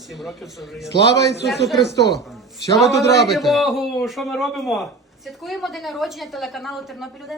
сім років це вже є. Слава Ісусу Христу! Що ви Слава тут робите? Богу, що ми робимо? Святкуємо день народження телеканалу Тернопіль 1.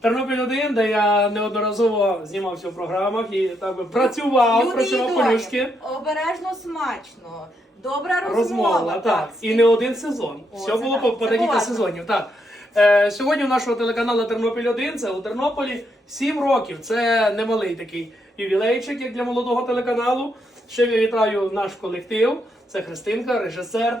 Тернопіль 1, де я неодноразово знімався в програмах і так би працював, Люди працював по-людськи. Обережно смачно. Добра розмова. Розмова, так. І не один сезон. О, Все це було так, по, це декілька поважно. сезонів. Так. Е, сьогодні у нашого телеканалу Тернопіль 1 це у Тернополі 7 років. Це немалий такий ювілейчик, як для молодого телеканалу. Ще я вітаю наш колектив. Це Христинка, режисер,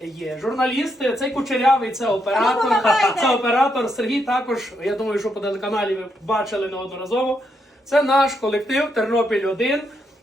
є журналісти. Цей кучерявий, це оператор. Ну! Це оператор Сергій. Також я думаю, що по телеканалі ви бачили неодноразово. Це наш колектив Тернопіль 1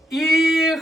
І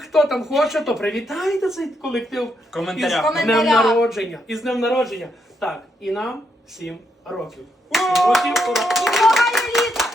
хто там хоче, то привітайте цей колектив В коментарях. із днем народження. Із днем народження. Так, і нам 7 років. 7 років. многая літа.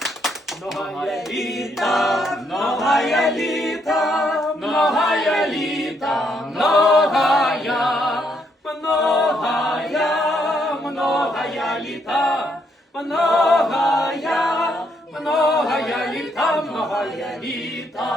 Многая літа, многая літа, многая літа, многая, многая, многая літа, многая, многая літа, многая літа,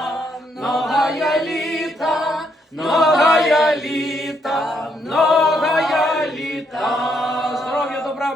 многая літа, многая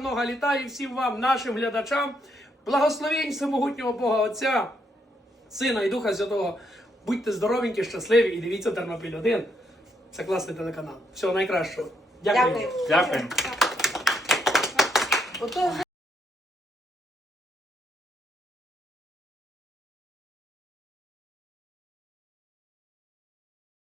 много літа і всім вам, нашим глядачам. Благословень всемогутнього Бога Отця, Сина і Духа Святого. Будьте здоровенькі, щасливі і дивіться Тернопіль 1. Це класний телеканал. Всього найкращого. Дякую. Дякую. Дякую.